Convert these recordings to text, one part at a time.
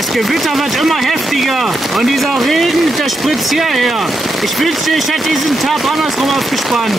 Das Gewitter wird immer heftiger und dieser Regen, der spritzt hierher. Ich wünschte, ich hätte diesen Tab andersrum aufgespannt,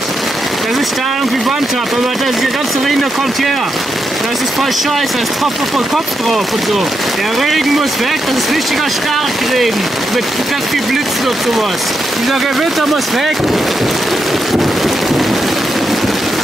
dass ich da irgendwie Wand habe, aber der ganze Regen, der kommt her. Das ist voll scheiße, das tropft auf den Kopf drauf und so. Der Regen muss weg, das ist richtiger Starkregen mit ganz viel Blitzen und sowas. Dieser Gewitter muss weg.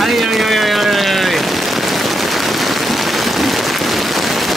Eieieiei.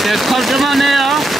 Der kommt immer näher.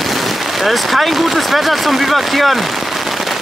Das ist kein gutes Wetter zum Bivakieren.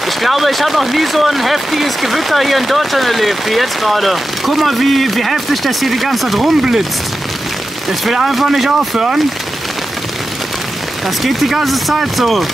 Ich glaube, ich habe noch nie so ein heftiges Gewitter hier in Deutschland erlebt, wie jetzt gerade. Guck mal, wie, wie heftig das hier die ganze Zeit rumblitzt. Das will einfach nicht aufhören. Das geht die ganze Zeit so.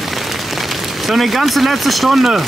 So eine ganze letzte Stunde.